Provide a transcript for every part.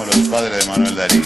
somos los padres de Manuel Darío.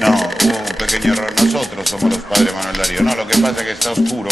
No, hubo un pequeño error. Nosotros somos los padres de Manuel Darío. No, lo que pasa es que está oscuro.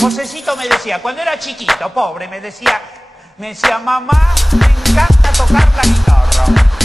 Josecito me decía, cuando era chiquito, pobre, me decía, me decía, mamá, me encanta tocar la guitarra.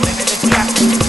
Living the jackal.